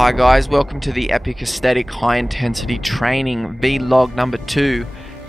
Hi guys, welcome to the Epic Aesthetic High Intensity Training vlog number 2.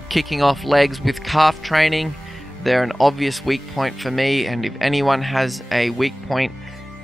Kicking off legs with calf training. They're an obvious weak point for me and if anyone has a weak point,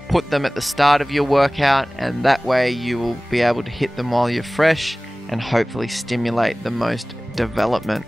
put them at the start of your workout and that way you will be able to hit them while you're fresh and hopefully stimulate the most development.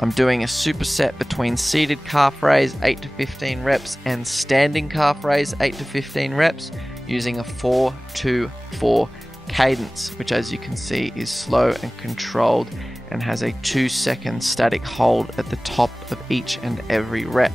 I'm doing a superset between seated calf raise 8 to 15 reps and standing calf raise 8 to 15 reps using a 4 2 4 cadence, which as you can see is slow and controlled and has a 2 second static hold at the top of each and every rep.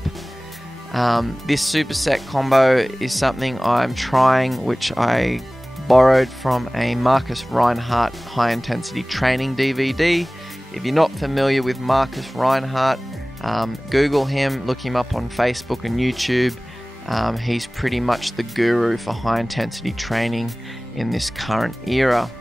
Um, this superset combo is something I'm trying, which I borrowed from a Markus Reinhardt high intensity training DVD. If you're not familiar with Markus Reinhardt, um, Google him, look him up on Facebook and YouTube. Um, he's pretty much the guru for high intensity training in this current era.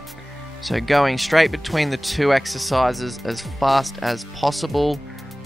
So, going straight between the two exercises as fast as possible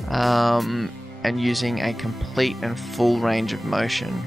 um, and using a complete and full range of motion.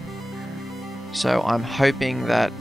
So, I'm hoping that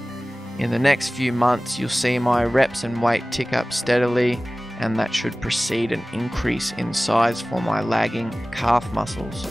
in the next few months you'll see my reps and weight tick up steadily, and that should precede an increase in size for my lagging calf muscles.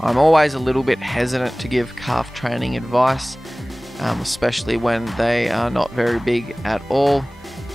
I'm always a little bit hesitant to give calf training advice, um, especially when they are not very big at all.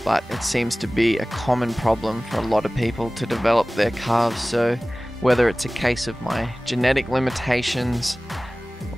But it seems to be a common problem for a lot of people to develop their calves. So, whether it's a case of my genetic limitations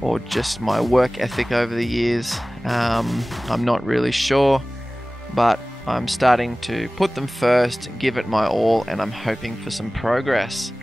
or just my work ethic over the years, um, I'm not really sure. But I'm starting to put them first, give it my all, and I'm hoping for some progress.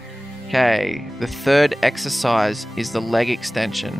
Okay, the third exercise is the leg extension.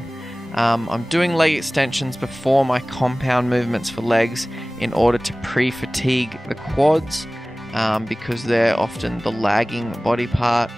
Um, I'm doing leg extensions before my compound movements for legs in order to pre fatigue the quads um, because they're often the lagging body part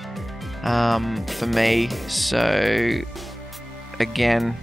um, for me. So, again,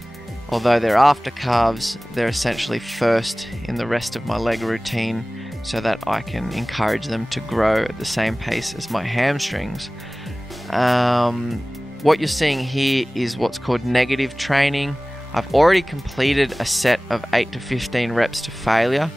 although they're after calves, they're essentially first in the rest of my leg routine so that I can encourage them to grow at the same pace as my hamstrings. Um, what you're seeing here is what's called negative training. I've already completed a set of 8 to 15 reps to failure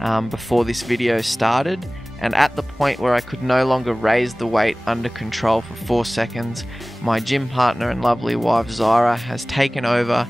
um, before this video started and at the point where I could no longer raise the weight under control for 4 seconds, my gym partner and lovely wife Zara has taken over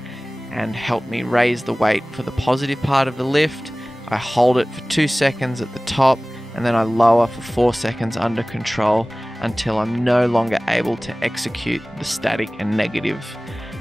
and helped me raise the weight for the positive part of the lift. I hold it for 2 seconds at the top and then I lower for 4 seconds under control until I'm no longer able to execute the static and negative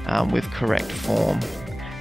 um, with correct form.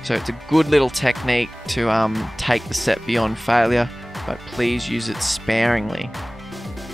So it's a good little technique to um, take the set beyond failure, but please use it sparingly.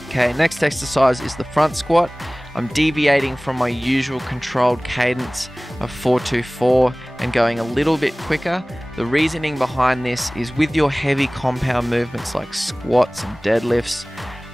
Okay, next exercise is the front squat. I'm deviating from my usual controlled cadence of 424 and going a little bit quicker. The reasoning behind this is with your heavy compound movements like squats and deadlifts,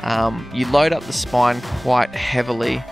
um, you load up the spine quite heavily.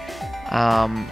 Um,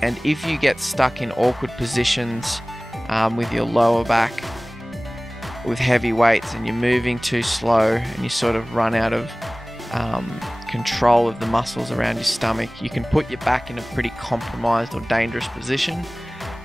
and if you get stuck in awkward positions um, with your lower back with heavy weights and you're moving too slow and you sort of run out of um, control of the muscles around your stomach, you can put your back in a pretty compromised or dangerous position.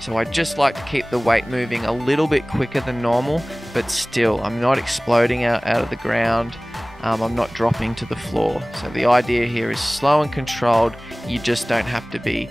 So I just like to keep the weight moving a little bit quicker than normal, but still I'm not exploding out, out of the ground. Um, I'm not dropping to the floor. So the idea here is slow and controlled. You just don't have to be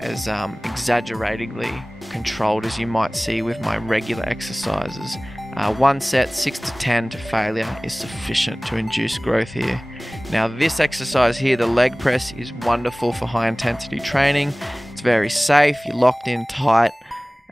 as um, exaggeratingly controlled as you might see with my regular exercises. Uh, one set, 6 to 10 to failure, is sufficient to induce growth here. Now, this exercise here, the leg press, is wonderful for high intensity training. It's very safe, you're locked in tight.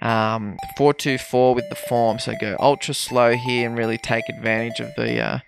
Um, 424 with the form, so go ultra slow here and really take advantage of the, uh,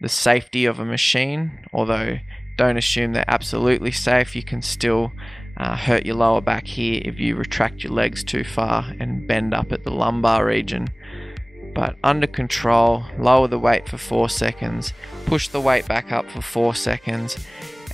the safety of a machine. Although, don't assume they're absolutely safe, you can still uh, hurt your lower back here if you retract your legs too far and bend up at the lumbar region but under control, lower the weight for 4 seconds, push the weight back up for 4 seconds,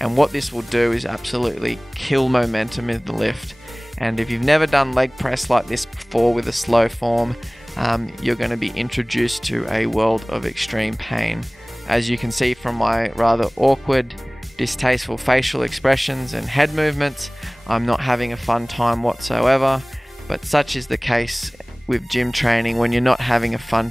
and what this will do is absolutely kill momentum in the lift And if you've never done leg press like this before with a slow form, um, you're going to be introduced to a world of extreme pain. As you can see from my rather awkward, distasteful facial expressions and head movements, I'm not having a fun time whatsoever. But such is the case with gym training. When you're not having a fun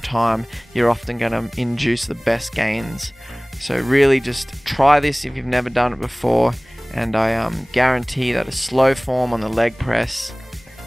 time, you're often going to induce the best gains. So, really, just try this if you've never done it before, and I um, guarantee that a slow form on the leg press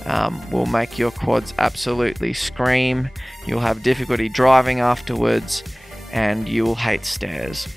um, will make your quads absolutely scream. You'll have difficulty driving afterwards, and you will hate stairs.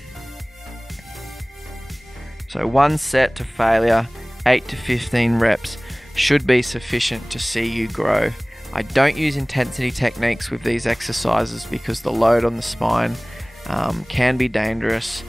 So, one set to failure, 8 to 15 reps, should be sufficient to see you grow. I don't use intensity techniques with these exercises because the load on the spine um, can be dangerous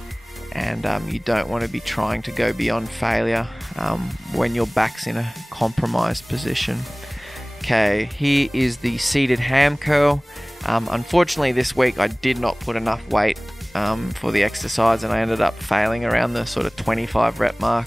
and um, you don't want to be trying to go beyond failure um, when your back's in a compromised position. Okay, here is the seated ham curl. Um, unfortunately, this week I did not put enough weight um, for the exercise and I ended up failing around the sort of 25 rep mark.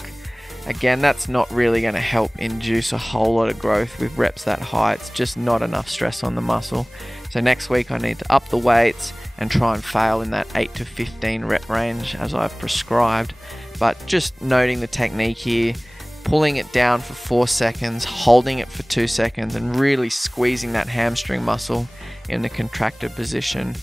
Again, that's not really going to help induce a whole lot of growth with reps that high. It's just not enough stress on the muscle. So next week I need to up the weights and try and fail in that 8 to 15 rep range as I've prescribed. But just noting the technique here, pulling it down for 4 seconds, holding it for 2 seconds, and really squeezing that hamstring muscle in the contracted position,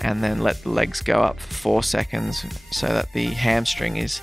and then let the legs go up for 4 seconds so that the hamstring is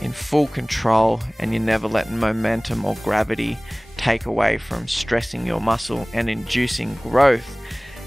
in full control and you're never letting momentum or gravity take away from stressing your muscle and inducing growth.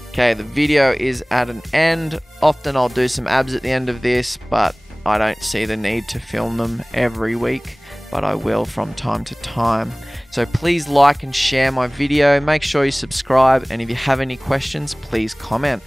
Okay, the video is at an end. Often I'll do some abs at the end of this, but I don't see the need to film them every week, but I will from time to time. So please like and share my video. Make sure you subscribe, and if you have any questions, please comment.